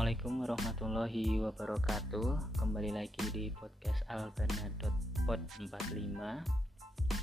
Assalamualaikum warahmatullahi wabarakatuh. Kembali lagi di podcast albana.pod45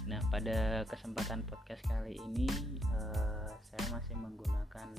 Nah pada kesempatan podcast kali ini uh, Saya masih menggunakan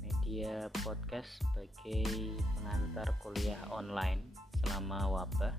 media podcast sebagai pengantar kuliah online selama wabah.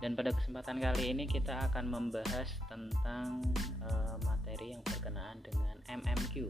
Dan pada kesempatan kali ini kita akan membahas tentang uh, materi yang berkenaan dengan MMQ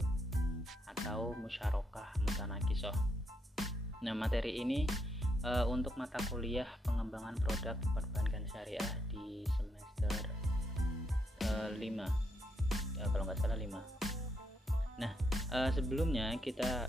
atau musyarakah mutanakisoh Nah, materi ini uh, untuk mata kuliah pengembangan produk perbankan syariah di semester uh, eh, 5. Ya, kalau nggak salah 5. Nah, uh, sebelumnya kita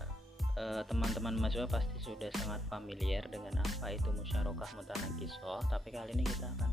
teman-teman mahasiswa pasti sudah sangat familiar dengan apa itu musyarakah mutanakisoh, tapi kali ini kita akan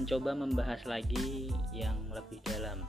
mencoba membahas lagi yang lebih dalam.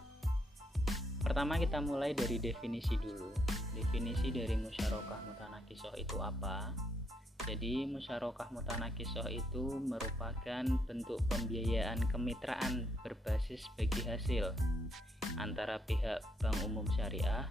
Pertama kita mulai dari definisi dulu. Definisi dari musyarakah mutanakisoh itu apa? Jadi musyarakah mutanakisoh itu merupakan bentuk pembiayaan kemitraan berbasis bagi hasil antara pihak Bank Umum Syariah,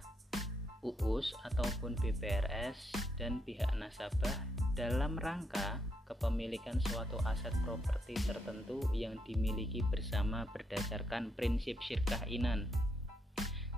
UUS ataupun BPRS dan pihak nasabah dalam rangka kepemilikan suatu aset properti tertentu yang dimiliki bersama berdasarkan prinsip syirkah inan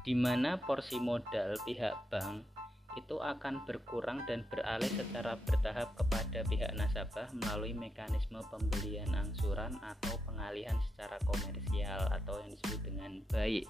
di mana porsi modal pihak bank itu akan berkurang dan beralih secara bertahap kepada pihak nasabah melalui mekanisme pembelian angsuran atau pengalihan secara komersial atau yang disebut dengan baik.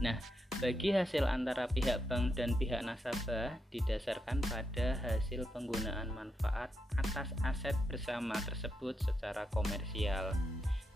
Nah, bagi hasil antara pihak bank dan pihak nasabah didasarkan pada hasil penggunaan manfaat atas aset bersama tersebut secara komersial.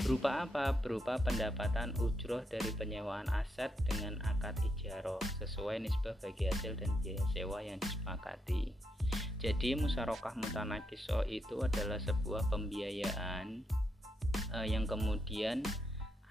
Berupa apa? Berupa pendapatan ujroh dari penyewaan aset dengan akad ijaro sesuai nisbah bagi hasil dan biaya sewa yang disepakati. Jadi musyarakah mutanakiso itu adalah sebuah pembiayaan eh, yang kemudian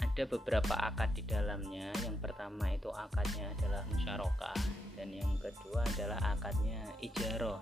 ada beberapa akad di dalamnya. Yang pertama itu akadnya adalah musyarakah dan yang kedua adalah akadnya ijaro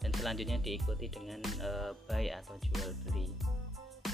dan selanjutnya diikuti dengan eh, buy atau jual beli.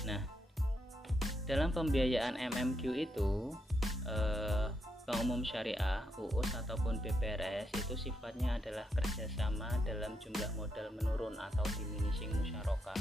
Nah, dalam pembiayaan MMQ itu eh, Bank Umum Syariah, UUS ataupun BPRS itu sifatnya adalah kerjasama dalam jumlah modal menurun atau diminishing musyarakah.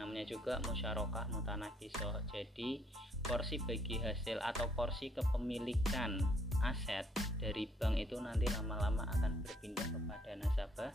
Namanya juga musyarakah mutanakiso. Jadi porsi bagi hasil atau porsi kepemilikan aset dari bank itu nanti lama-lama akan berpindah kepada nasabah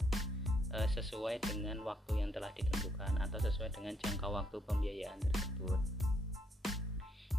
eh, sesuai dengan waktu yang telah ditentukan atau sesuai dengan jangka waktu pembiayaan tersebut.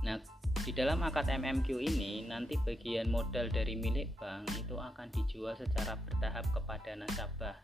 Nah, di dalam akad MMQ ini nanti bagian modal dari milik bank itu akan dijual secara bertahap kepada nasabah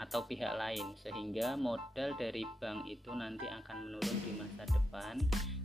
atau pihak lain sehingga modal dari bank itu nanti akan menurun di masa depan.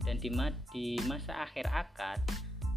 Dan di, ma di masa akhir akad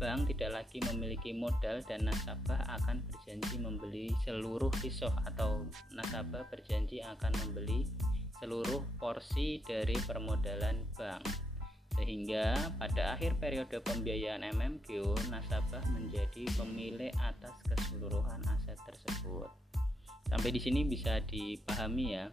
bank tidak lagi memiliki modal dan nasabah akan berjanji membeli seluruh hisoh atau nasabah berjanji akan membeli seluruh porsi dari permodalan bank sehingga pada akhir periode pembiayaan MMQ nasabah menjadi pemilik atas keseluruhan aset tersebut. Sampai di sini bisa dipahami ya.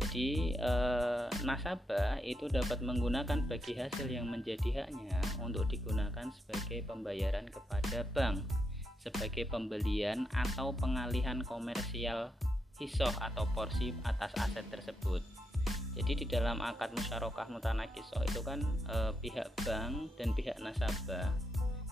Jadi eh, nasabah itu dapat menggunakan bagi hasil yang menjadi haknya untuk digunakan sebagai pembayaran kepada bank sebagai pembelian atau pengalihan komersial hisoh atau porsi atas aset tersebut jadi di dalam akad musyarakah mutanakisoh itu kan e, pihak bank dan pihak nasabah.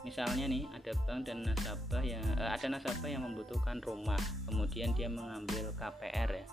Misalnya nih ada bank dan nasabah yang e, ada nasabah yang membutuhkan rumah kemudian dia mengambil KPR ya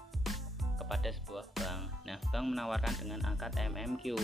kepada sebuah bank. Nah bank menawarkan dengan akad MMQ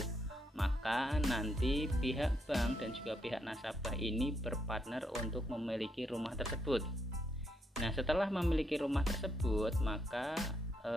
maka nanti pihak bank dan juga pihak nasabah ini berpartner untuk memiliki rumah tersebut. Nah setelah memiliki rumah tersebut maka e,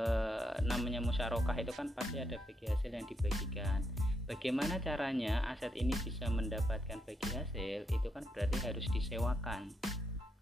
namanya musyarakah itu kan pasti ada bagi hasil yang dibagikan. Bagaimana caranya aset ini bisa mendapatkan bagi hasil? Itu kan berarti harus disewakan.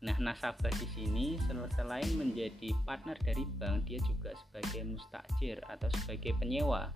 Nah nasabah di sini selain menjadi partner dari bank dia juga sebagai mustakjir atau sebagai penyewa.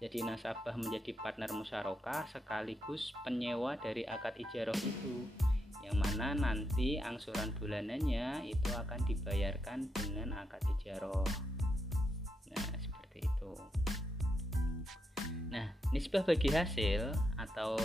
Jadi nasabah menjadi partner musyarakah sekaligus penyewa dari akad ijarah itu yang mana nanti angsuran bulanannya itu akan dibayarkan dengan akad ijarah itu nah nisbah bagi hasil atau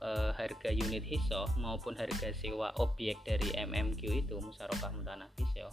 e, harga unit hisoh maupun harga sewa objek dari MMQ itu musyarakah mutanafis ya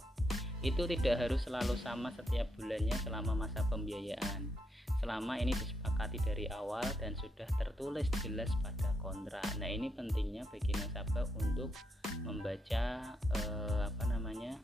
itu tidak harus selalu sama setiap bulannya selama masa pembiayaan selama ini disepakati dari awal dan sudah tertulis jelas pada kontrak. Nah, ini pentingnya bagi nasabah untuk membaca eh, apa namanya?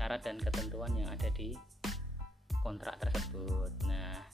syarat dan ketentuan yang ada di kontrak tersebut. Nah,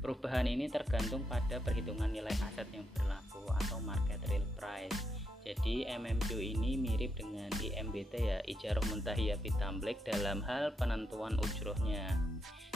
perubahan ini tergantung pada perhitungan nilai aset yang berlaku atau market real price. Jadi MMQ ini mirip dengan IMBT ya, Ijarah Muntahiyah Pitamblek dalam hal penentuan ujrohnya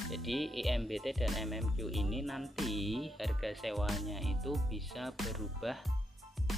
jadi IMBT dan MMQ ini nanti harga sewanya itu bisa berubah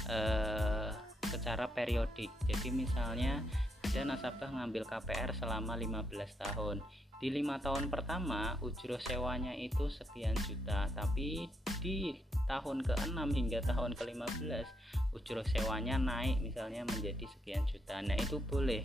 eh, secara periodik jadi misalnya ada nasabah ngambil KPR selama 15 tahun di lima tahun pertama ujro sewanya itu sekian juta. Tapi di tahun ke-6 hingga tahun ke-15 ujro sewanya naik misalnya menjadi sekian juta. Nah itu boleh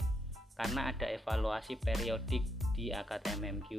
karena ada evaluasi periodik di akad MMQ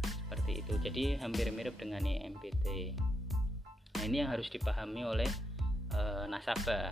seperti itu. Jadi hampir mirip dengan IMPT nah ini yang harus dipahami oleh e, nasabah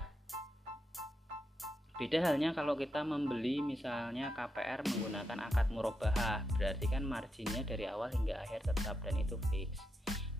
beda halnya kalau kita membeli misalnya KPR menggunakan akad murabahah berarti kan marginnya dari awal hingga akhir tetap dan itu fix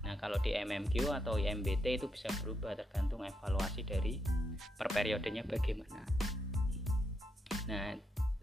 nah kalau di MMQ atau IMBT itu bisa berubah tergantung evaluasi dari per periodenya bagaimana nah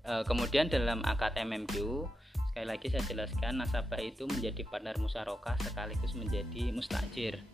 e, kemudian dalam akad MMQ Sekali lagi saya jelaskan nasabah itu menjadi partner musyarakah sekaligus menjadi mustajir.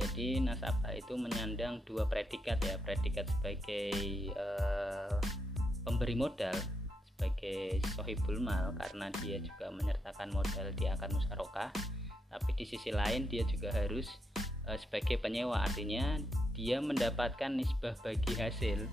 Jadi nasabah itu menyandang dua predikat ya, predikat sebagai uh, pemberi modal sebagai sohibul mal karena dia juga menyertakan modal di akad musyarakah. Tapi di sisi lain dia juga harus uh, sebagai penyewa artinya dia mendapatkan nisbah bagi hasil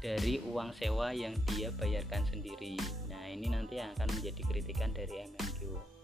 dari uang sewa yang dia bayarkan sendiri. Nah, ini nanti yang akan menjadi kritikan dari MMQ.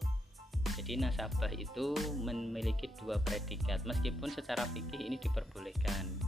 Jadi nasabah itu memiliki dua predikat meskipun secara fikih ini diperbolehkan.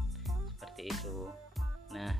Seperti itu. Nah,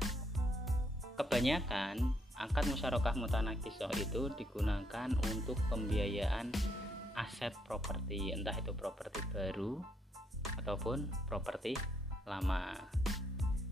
kebanyakan akad musyarakah mutanakisoh itu digunakan untuk pembiayaan aset properti, entah itu properti baru ataupun properti lama.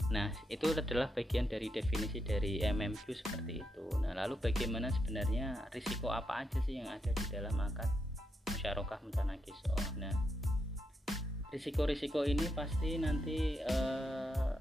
Nah, itu adalah bagian dari definisi dari MMQ seperti itu. Nah, lalu bagaimana sebenarnya risiko apa aja sih yang ada di dalam akad musyarakah mutanakis? Oh, nah, risiko-risiko ini pasti nanti eh,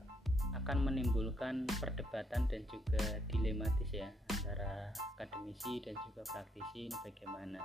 akan menimbulkan perdebatan dan juga dilematis ya antara akademisi dan juga praktisi ini bagaimana.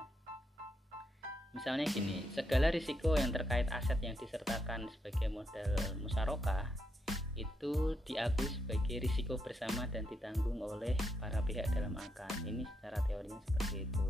Misalnya gini, segala risiko yang terkait aset yang disertakan sebagai modal musyarakah itu diakui sebagai risiko bersama dan ditanggung oleh para pihak dalam akad. Ini secara teorinya seperti itu.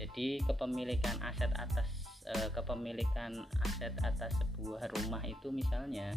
Jadi kepemilikan aset atas e, kepemilikan aset atas sebuah rumah itu misalnya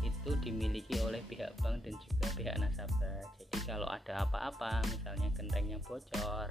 itu dimiliki oleh pihak bank dan juga pihak nasabah. Jadi kalau ada apa-apa, misalnya gentengnya bocor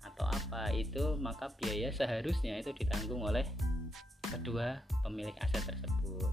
atau apa itu, maka biaya seharusnya itu ditanggung oleh kedua pemilik aset tersebut.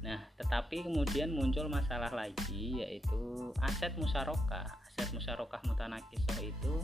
Nah, tetapi kemudian muncul masalah lagi yaitu aset musyarakah. Aset musyarakah mutanakisoh itu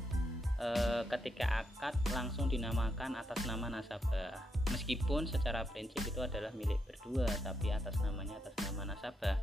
e, ketika akad langsung dinamakan atas nama nasabah. Meskipun secara prinsip itu adalah milik berdua, tapi atas namanya atas nama nasabah.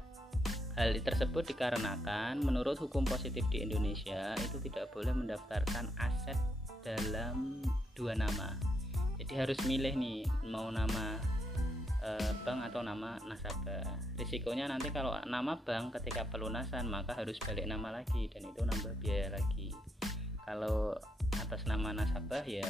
Hal tersebut dikarenakan menurut hukum positif di Indonesia itu tidak boleh mendaftarkan aset dalam dua nama. Jadi harus milih nih mau nama Eh, bank atau nama nasabah. Risikonya nanti kalau nama bank ketika pelunasan maka harus balik nama lagi dan itu nambah biaya lagi. Kalau atas nama nasabah ya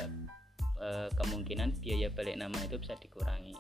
e, kemungkinan biaya balik nama itu bisa dikurangi.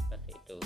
Seperti itu.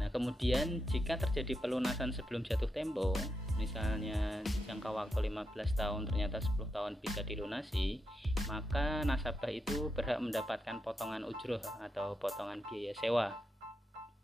Nah, kemudian jika terjadi pelunasan sebelum jatuh tempo, misalnya jangka waktu 15 tahun ternyata 10 tahun bisa dilunasi maka nasabah itu berhak mendapatkan potongan ujroh atau potongan biaya sewa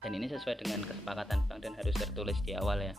dan ini sesuai dengan kesepakatan bank dan harus tertulis di awal ya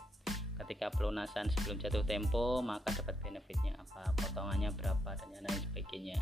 ketika pelunasan sebelum jatuh tempo maka dapat benefitnya apa? Potongannya berapa? Dan lain sebagainya.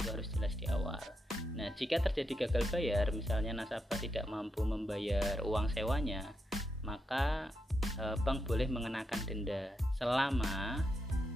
Itu harus jelas di awal. Nah jika terjadi gagal bayar misalnya nasabah tidak mampu membayar uang sewanya maka Eh, bank boleh mengenakan denda. Selama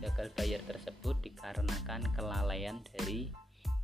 gagal bayar tersebut dikarenakan kelalaian dari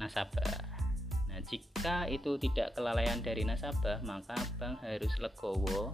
nasabah. Nah, jika itu tidak kelalaian dari nasabah, maka bank harus legowo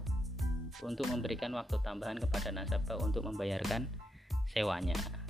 untuk memberikan waktu tambahan kepada nasabah untuk membayarkan sewanya. Nah,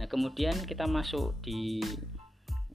nah kemudian kita masuk di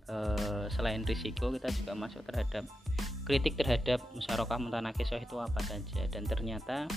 uh, selain risiko kita juga masuk terhadap kritik terhadap musyarakah mutanakisoh itu apa saja. Dan ternyata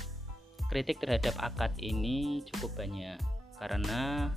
kritik terhadap akad ini cukup banyak. Karena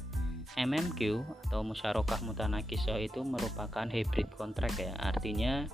MMQ atau musyarakah mutanakisoh itu merupakan hybrid kontrak ya. Artinya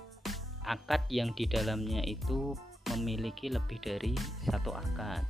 akad yang di dalamnya itu memiliki lebih dari satu akad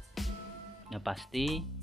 nah pasti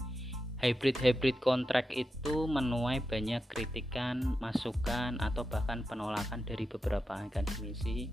hybrid-hybrid kontrak itu menuai banyak kritikan, masukan atau bahkan penolakan dari beberapa akademisi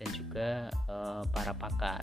dan juga e, para pakar.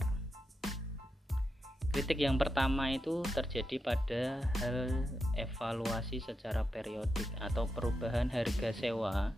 Kritik yang pertama itu terjadi pada hal evaluasi secara periodik atau perubahan harga sewa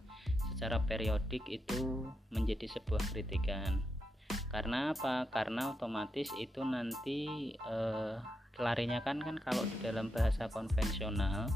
secara periodik itu menjadi sebuah kritikan. Karena apa? Karena otomatis itu nanti eh, larinya kan kan kalau di dalam bahasa konvensional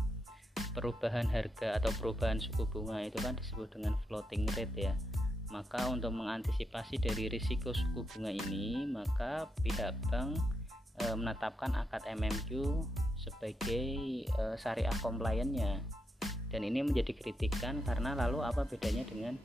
perubahan harga atau perubahan suku bunga itu kan disebut dengan floating rate ya maka untuk mengantisipasi dari risiko suku bunga ini maka pihak bank e, menetapkan akad MMQ sebagai e, syariah compliantnya dan ini menjadi kritikan karena lalu apa bedanya dengan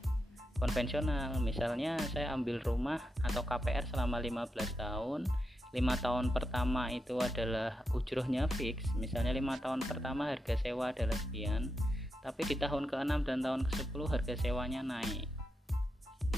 konvensional. Misalnya saya ambil rumah atau KPR selama 15 tahun lima tahun pertama itu adalah ujrohnya fix. Misalnya lima tahun pertama harga sewa adalah sekian tapi di tahun ke-6 dan tahun ke-10 harga sewanya naik.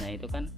Nah itu kan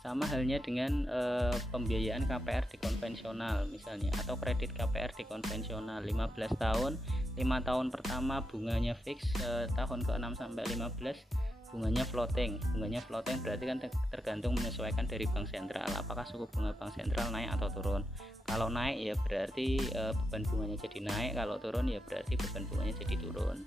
sama halnya dengan e, pembiayaan KPR di konvensional misalnya atau kredit KPR di konvensional. 15 tahun 5 tahun pertama bunganya fix e, tahun ke-6 sampai 15 bunganya floating. Bunganya floating berarti kan tergantung menyesuaikan dari bank sentral. Apakah suku bunga bank sentral naik atau turun? Kalau naik ya berarti e, beban bunganya jadi naik. Kalau turun ya berarti beban bunganya jadi turun.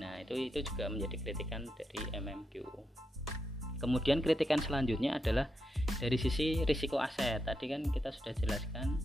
Nah itu itu juga menjadi kritikan dari MMQ kemudian kritikan selanjutnya adalah dari sisi risiko aset. Tadi kan kita sudah jelaskan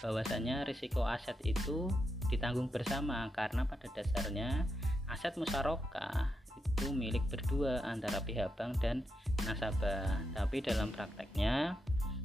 bahwasanya risiko aset itu ditanggung bersama karena pada dasarnya aset musyarakah itu milik berdua antara pihak bank dan nasabah. Tapi dalam prakteknya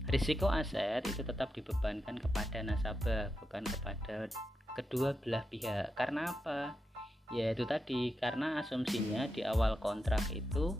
risiko aset itu tetap dibebankan kepada nasabah bukan kepada kedua belah pihak. Karena apa? Ya itu tadi karena asumsinya di awal kontrak itu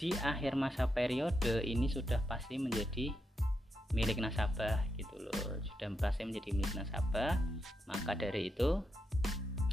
di akhir masa periode ini sudah pasti menjadi milik nasabah gitu loh sudah pasti menjadi milik nasabah maka dari itu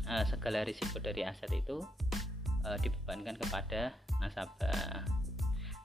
eh, segala risiko dari aset itu e, dibebankan kepada nasabah.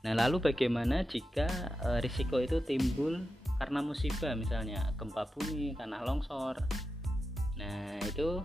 Nah, lalu bagaimana jika e, risiko itu timbul karena musibah misalnya gempa bumi, tanah longsor. Nah, itu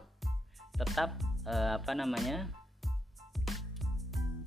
tetap e, apa namanya?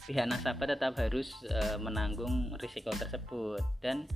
pihak nasabah tetap harus e, menanggung risiko tersebut dan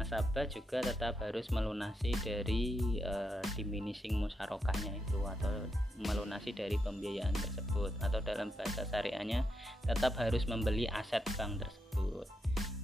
nasabah juga tetap harus melunasi dari uh, diminishing musyarakahnya itu atau melunasi dari pembiayaan tersebut atau dalam bahasa syariahnya tetap harus membeli aset bank tersebut.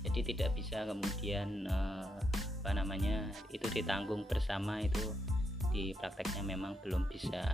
Jadi tidak bisa kemudian uh, apa namanya itu ditanggung bersama itu di prakteknya memang belum bisa.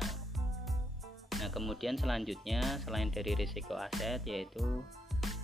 Nah kemudian selanjutnya selain dari risiko aset yaitu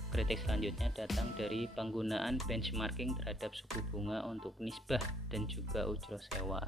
Kritik selanjutnya datang dari penggunaan benchmarking terhadap suku bunga untuk nisbah dan juga ujro sewa.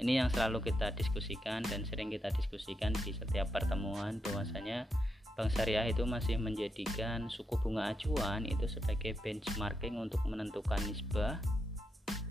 Ini yang selalu kita diskusikan dan sering kita diskusikan di setiap pertemuan bahwasanya Bank Syariah itu masih menjadikan suku bunga acuan itu sebagai benchmarking untuk menentukan nisbah,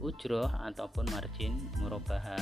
ujro ataupun margin murabaha.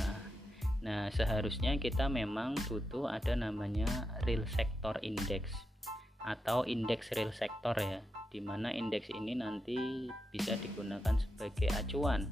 Nah, seharusnya kita memang butuh ada namanya real sector index atau indeks real sektor ya di mana indeks ini nanti bisa digunakan sebagai acuan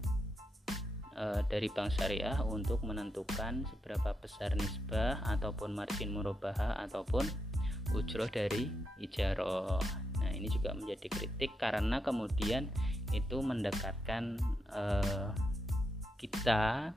e, dari bank syariah untuk menentukan seberapa besar nisbah ataupun margin murabaha ataupun ujroh dari ijaroh nah ini juga menjadi kritik karena kemudian itu mendekatkan e, kita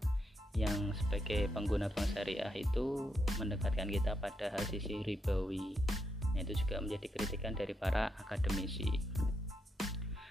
yang sebagai pengguna bank syariah itu mendekatkan kita pada hal sisi ribawi Nah, itu juga menjadi kritikan dari para akademisi.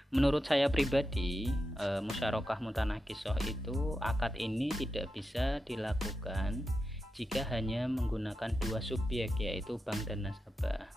Menurut saya pribadi, e, musyarakah mutanakisoh itu akad ini tidak bisa dilakukan jika hanya menggunakan dua subjek yaitu bank dan nasabah.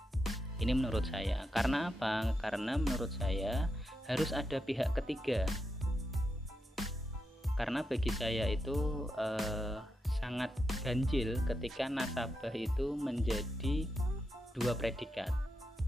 Ini menurut saya. Karena apa? Karena menurut saya harus ada pihak ketiga. Karena bagi saya itu e, sangat ganjil ketika nasabah itu menjadi dua predikat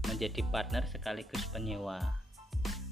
menjadi partner sekaligus penyewa.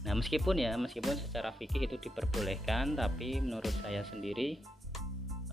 Nah meskipun ya meskipun secara fikih itu diperbolehkan tapi menurut saya sendiri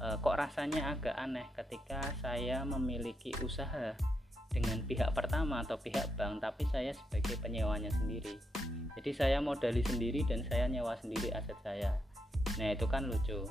eh, kok rasanya agak aneh ketika saya memiliki usaha dengan pihak pertama atau pihak bank tapi saya sebagai penyewanya sendiri. Jadi saya modali sendiri dan saya nyewa sendiri aset saya. Nah itu kan lucu.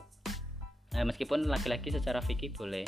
Nah meskipun laki-laki secara fikih boleh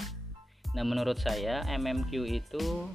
nah menurut saya MMQ itu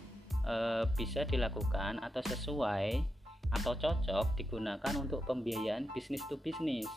e, bisa dilakukan atau sesuai atau cocok digunakan untuk pembiayaan bisnis to bisnis.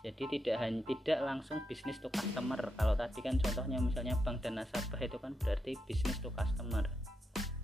Jadi tidak hanya tidak langsung bisnis to customer. Kalau tadi kan contohnya misalnya bank dan nasabah itu kan berarti bisnis to customer.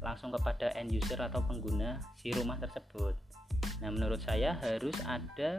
Langsung kepada end user atau pengguna si rumah tersebut. Nah menurut saya harus ada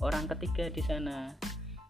orang ketiga di sana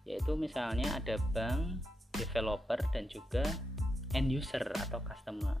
yaitu misalnya ada bank developer dan juga end user atau customer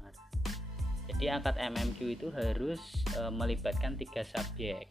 jadi akad MMQ itu harus e, melibatkan tiga subjek.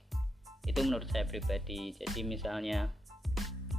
Itu menurut saya pribadi. Jadi misalnya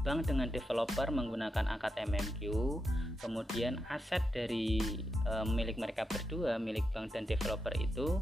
bank dengan developer menggunakan akad MMQ kemudian aset dari e, milik mereka berdua milik bank dan developer itu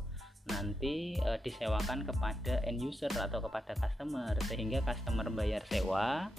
nanti e, disewakan kepada end user atau kepada customer. Sehingga customer bayar sewa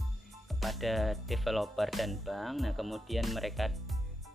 kepada developer dan bank. Nah kemudian mereka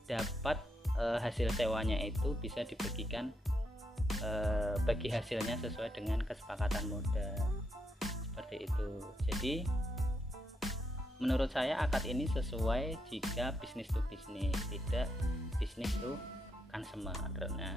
dapat e, hasil sewanya itu bisa dibagikan e, bagi hasilnya sesuai dengan kesepakatan modal seperti itu. Jadi menurut saya akad ini sesuai jika bisnis to bisnis tidak bisnis to consumer nah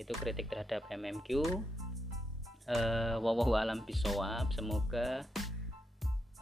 itu kritik terhadap MMQ uh, wawahu alam bisawab. Semoga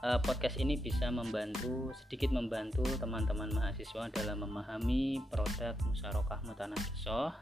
uh, podcast ini bisa membantu sedikit membantu teman-teman mahasiswa dalam memahami produk musyarakah mutanasisoh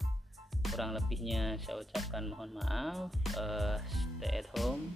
kurang lebihnya saya ucapkan mohon maaf. Uh, stay at home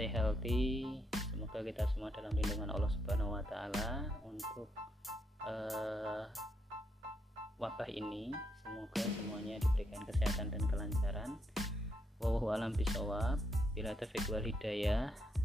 stay healthy. Semoga kita semua dalam lindungan Allah Subhanahu wa taala. Untuk uh, wabah ini semoga semuanya diberikan kesehatan dan kelancaran. Wallahu alam bisawab bila taufiq wal hidayah